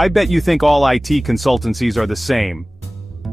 I bet you think all IT consultancies are the same.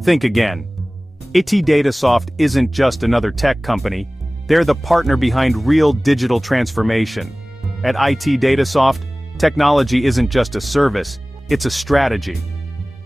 Think again. IT Datasoft isn't just another tech company, they're the partner behind real digital transformation. At IT Datasoft, technology isn't just a service, it's a strategy.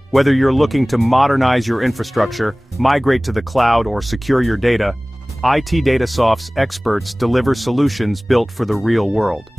Whether you're looking to modernize your infrastructure, migrate to the cloud or secure your data, IT Datasoft's experts deliver solutions built for the real world.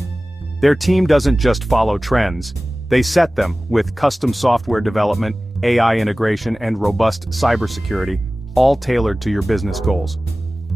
Their team doesn't just follow trends, they set them with custom software development, AI integration and robust cybersecurity, all tailored to your business goals.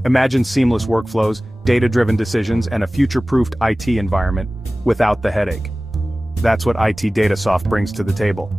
Imagine seamless workflows, data-driven decisions and a future-proofed IT environment without the headache. That's what IT Datasoft brings to the table.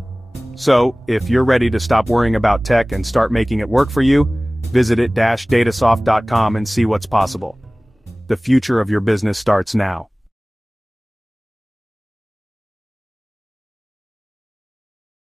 So, if you're ready to stop worrying about tech and start making it work for you, Visit it-datasoft.com and see what's possible. The future of your business starts now.